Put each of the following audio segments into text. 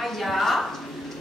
a ja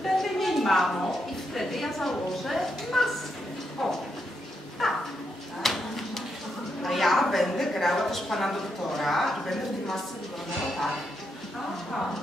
będę jej mamą i wtedy ja założę maskę. O, tak. A ja będę grała też pana doktora i będę w tej masce wyglądała tak. Aha.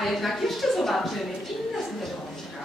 A jednak jeszcze zobaczymy inne zwierzątka.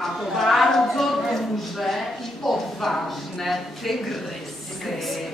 A to bardzo duże i odważne tygrysy.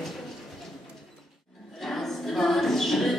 Raz, dwa, trzy,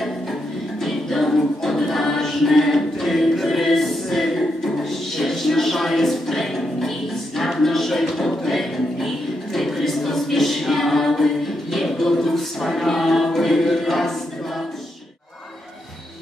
potęgi. Tygrys to zwierz śmiały, jego duch wspaniały. Raz, dwa, trzy.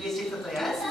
Wiecie kto to jest?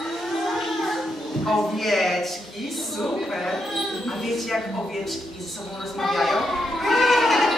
Owieczki, super. A wiecie jak owieczki ze sobą rozmawiają?